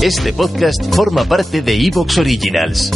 Este podcast forma parte de Evox Originals.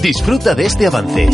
Disfruta de este avance.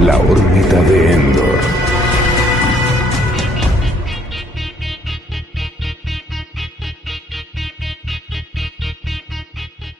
La órbita de Endor.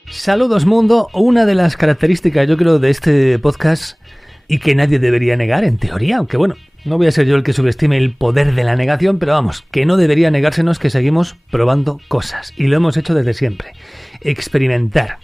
Saludos mundo, una de las características yo creo de este podcast y que nadie debería negar en teoría, aunque bueno, no voy a ser yo el que subestime el poder de la negación, pero vamos, que no debería negársenos que seguimos probando cosas. Y lo hemos hecho desde siempre. Experimentar.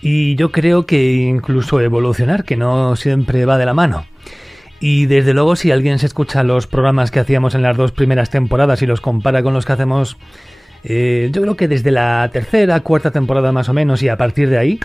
Y yo creo que incluso evolucionar, que no siempre va de la mano. Y desde luego, si alguien se escucha los programas que hacíamos en las dos primeras temporadas y los compara con los que hacemos, eh, yo creo que desde la tercera, cuarta temporada más o menos y a partir de ahí,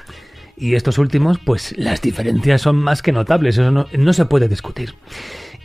y estos últimos, pues las diferencias son más que notables, eso no, no se puede discutir.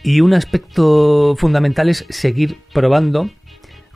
Y un aspecto fundamental es seguir probando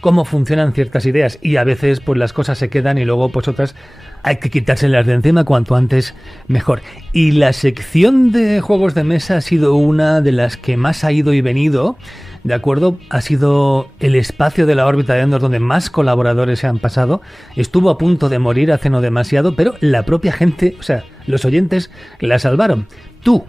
cómo funcionan ciertas ideas y a veces pues las cosas se quedan y luego pues otras hay que quitárselas de encima cuanto antes mejor. Y la sección de juegos de mesa ha sido una de las que más ha ido y venido, ¿de acuerdo? Ha sido el espacio de la órbita de Endor donde más colaboradores se han pasado. Estuvo a punto de morir hace no demasiado, pero la propia gente, o sea, los oyentes la salvaron. Tú,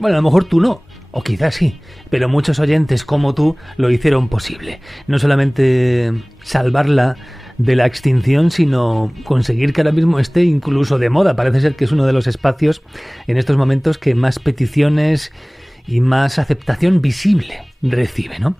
bueno, a lo mejor tú no, o quizás sí, pero muchos oyentes como tú lo hicieron posible. No solamente salvarla de la extinción, sino conseguir que ahora mismo esté incluso de moda. Parece ser que es uno de los espacios en estos momentos que más peticiones y más aceptación visible recibe, ¿no?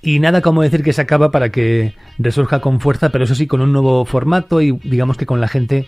Y nada como decir que se acaba para que resurja con fuerza, pero eso sí, con un nuevo formato y digamos que con la gente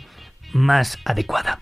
más adecuada.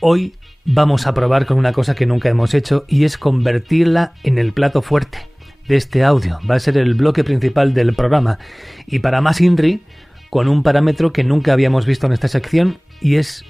Hoy vamos a probar con una cosa que nunca hemos hecho y es convertirla en el plato fuerte de este audio. Va a ser el bloque principal del programa. Y para más INRI, con un parámetro que nunca habíamos visto en esta sección y es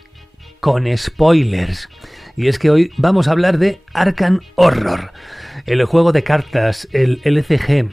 con spoilers. Y es que hoy vamos a hablar de Arkham Horror, el juego de cartas, el LCG,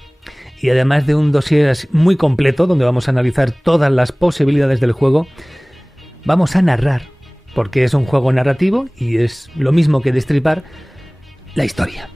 y además de un dossier muy completo donde vamos a analizar todas las posibilidades del juego, vamos a narrar porque es un juego narrativo y es lo mismo que destripar la historia.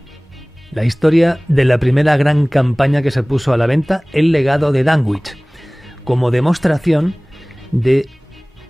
La historia de la primera gran campaña que se puso a la venta, El legado de Danwich, como demostración de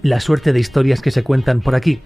la suerte de historias que se cuentan por aquí.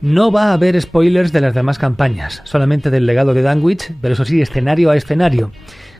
No va a haber spoilers de las demás campañas, solamente del legado de Danwich, pero eso sí, escenario a escenario.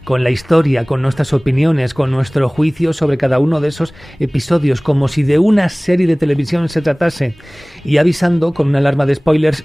Con la historia, con nuestras opiniones, con nuestro juicio sobre cada uno de esos episodios, como si de una serie de televisión se tratase, y avisando con una alarma de spoilers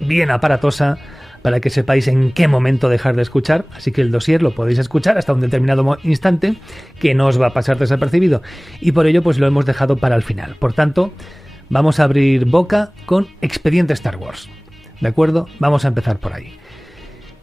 bien aparatosa para que sepáis en qué momento dejar de escuchar, así que el dossier lo podéis escuchar hasta un determinado instante que no os va a pasar desapercibido. Y por ello pues lo hemos dejado para el final. Por tanto, vamos a abrir boca con Expediente Star Wars. ¿De acuerdo? Vamos a empezar por ahí.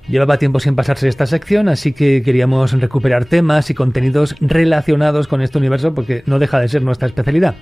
Llevaba tiempo sin pasarse esta sección, así que queríamos recuperar temas y contenidos relacionados con este universo porque no deja de ser nuestra especialidad.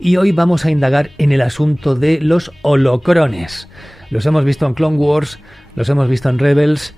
Y hoy vamos a indagar en el asunto de los holocrones. Los hemos visto en Clone Wars, los hemos visto en Rebels,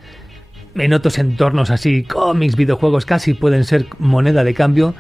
en otros entornos así, cómics, videojuegos casi pueden ser moneda de cambio,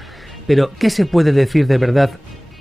pero ¿qué se puede decir de verdad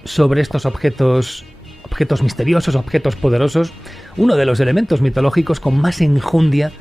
sobre estos objetos objetos misteriosos, objetos poderosos, uno de los elementos mitológicos con más enjundia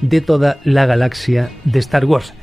de toda la galaxia de Star Wars.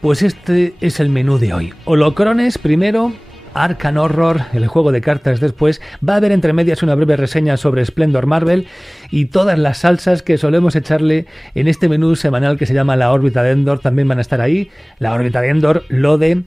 Pues este es el menú de hoy. Holocrones primero, Arcan Horror, el juego de cartas después, va a haber entre medias una breve reseña sobre Splendor Marvel y todas las salsas que solemos echarle en este menú semanal que se llama La órbita de Endor también van a estar ahí. La órbita de Endor, Lode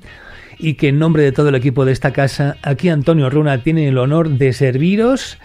y que en nombre de todo el equipo de esta casa, aquí Antonio Runa tiene el honor de serviros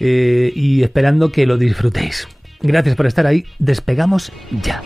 eh, y esperando que lo disfrutéis. Gracias por estar ahí. Despegamos ya.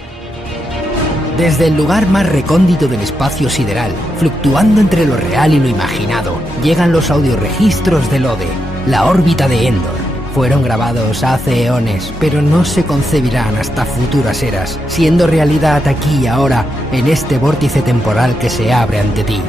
Desde el lugar más recóndito del espacio sideral, fluctuando entre lo real y lo imaginado, llegan los audioregistros del ODE, la órbita de Endor. Fueron grabados hace eones, pero no se concebirán hasta futuras eras, siendo realidad aquí y ahora, en este vórtice temporal que se abre ante ti.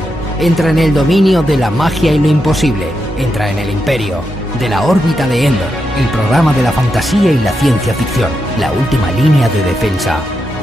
Entra en el dominio de la magia y lo imposible, entra en el imperio, de la órbita de Endor, el programa de la fantasía y la ciencia ficción, la última línea de defensa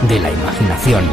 de la imaginación.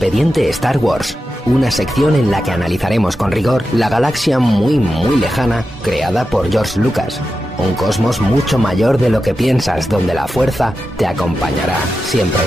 Expediente Star Wars, una sección en la que analizaremos con rigor la galaxia muy muy lejana creada por George Lucas, un cosmos mucho mayor de lo que piensas donde la fuerza te acompañará siempre.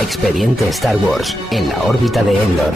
Expediente Star Wars en la órbita de Endor.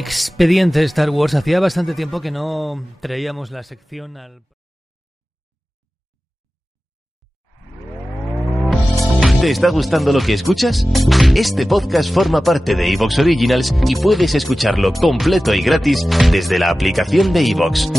Expediente Star Wars. Hacía bastante tiempo que no traíamos la sección al... ¿Te está gustando lo que escuchas? Este podcast forma parte de Evox Originals y puedes escucharlo completo y gratis desde la aplicación de Evox.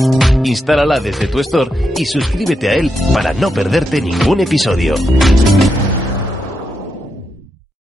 Instálala desde tu store y suscríbete a él para no perderte ningún episodio.